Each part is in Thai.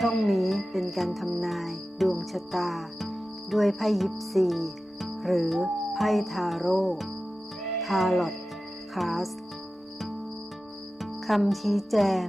ช่องนี้เป็นการทำนายดวงชะตา ด้วยไพ่ยิปซี หรือไพ่ทาโร่ทาลอตคาสคำชี้แจง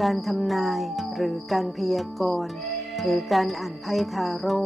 การทำนายหรือการพยากรณ์หรือการอ่านไพ่ทาโร่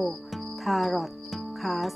ทารอตคาส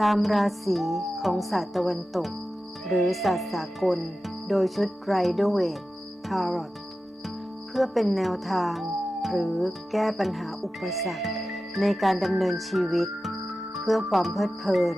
ตามราศีของศาสตร์ตะวันตก หรือศาสตร์สากล โดยชุดไรเดอร์เวททารอต เพื่อเป็นแนวทาง หรือแก้ปัญหาอุปสรรค ในการดำเนินชีวิต เพื่อความเพลิดเพลิน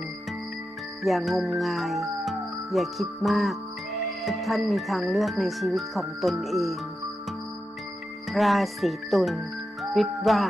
อย่างงมงาย อย่าคิดมาก ทุกท่านมีทางเลือกในชีวิตของตนเอง ราศีตุลริบว่า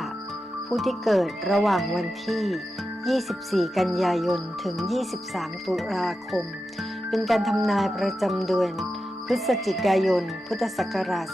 ผู้ที่เกิดระหว่างวันที่ 24 กันยายน ถึง 23 ตุลาคม เป็นการทำนายประจำเดือน พฤศจิกายน พุทธศักราช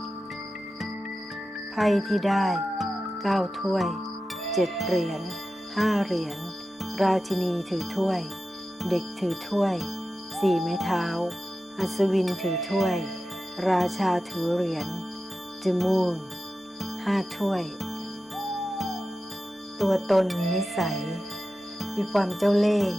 2564 ไพ่ที่ได้ 9 ถ้วย 7 เหรียญ 5 เหรียญ ราชินีถือถ้วย เด็กถือถ้วย 4 ไม้เท้า อัศวินถือถ้วย ราชาถือเหรียญจมูนห้าถ้วย ตัวตนนิสัย มีความเจ้าเล่ห์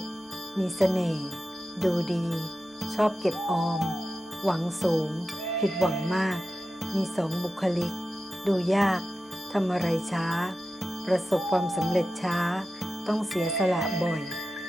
มีเสน่ห์ ดูดี ชอบเก็บออม หวังสูง ผิดหวังมาก มีสองบุคลิก ดูยากทำอะไรช้า ประสบความสำเร็จช้า ต้องเสียสละบ่อย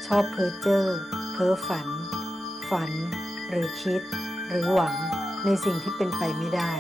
ชอบเพ้อเจ้อเพ้อฝัน ฝัน หรือคิด หรือหวังในสิ่งที่เป็นไปไม่ได้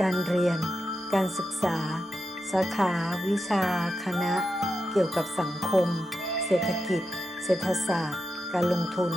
การเรียน การศึกษา สาขา วิชา คณะ เกี่ยวกับสังคม เศรษฐกิจ เศรษฐศาสตร์ การลงทุน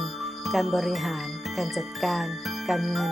การบริหาร การจัดการ การเงิน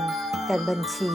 การบัญชี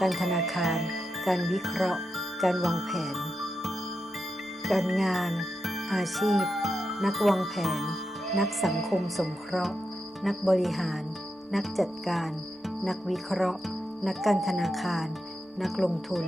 การธนาคาร การวิเคราะห์ การวางแผน การงาน อาชีพ นักวางแผน นักสังคมสงเคราะห์ นักบริหาร นักจัดการ นักวิเคราะห์ นักการธนาคาร นักลงทุน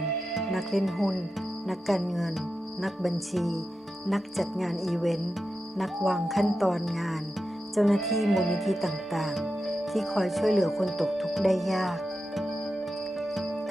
นักเล่นหุ้น นักการเงิน นักบัญชี นักจัดงานอีเวนต์ นักวางขั้นตอนงาน เจ้าหน้าที่มูลนิธิต่างๆ ที่คอยช่วยเหลือคนตกทุกข์ได้ยาก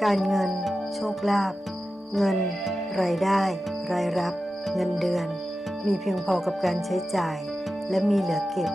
การเงิน โชคลาภเงิน รายได้ รายรับ เงินเดือน มีเพียงพอกับการใช้จ่าย และมีเหลือเก็บ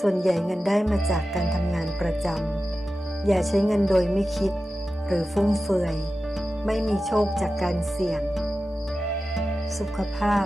ส่วนใหญ่เงินได้มาจากการทำงานประจำอย่าใช้เงินโดยไม่คิด หรือฟุ่มเฟือย ไม่มีโชคจากการเสี่ยง สุขภาพ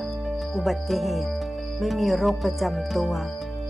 อุบัติเหตุ ไม่มีโรคประจำตัว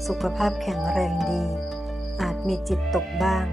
สุขภาพแข็งแรงดี อาจมีจิตตกบ้าง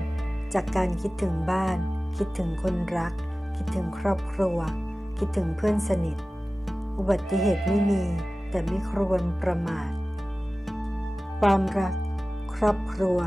จากการคิดถึงบ้าน คิดถึงคนรัก คิดถึงครอบครัว คิดถึงเพื่อนสนิท อุบัติเหตุไม่มี แต่ไม่ควรประมาท ความรัก ครอบครัว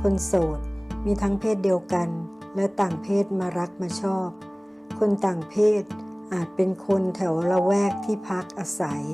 คนโสด มีทั้งเพศเดียวกัน และต่างเพศมารักมาชอบ คนต่างเพศอาจเป็นคนแถวละแวกที่พักอาศัย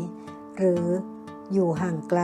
หรืออยู่ห่างไกล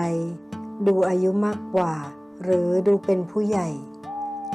ดูอายุมากกว่า หรือดูเป็นผู้ใหญ่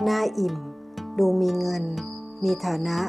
หน้าอิ่ม ดูมีเงิน มีฐานะ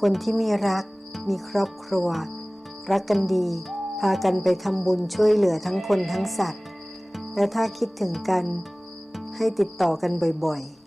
คนที่มีรัก มีครอบครัว รักกันดี พากันไปทำบุญช่วยเหลือทั้งคนทั้งสัตว์ และถ้าคิดถึงกัน ให้ติดต่อกันบ่อยๆ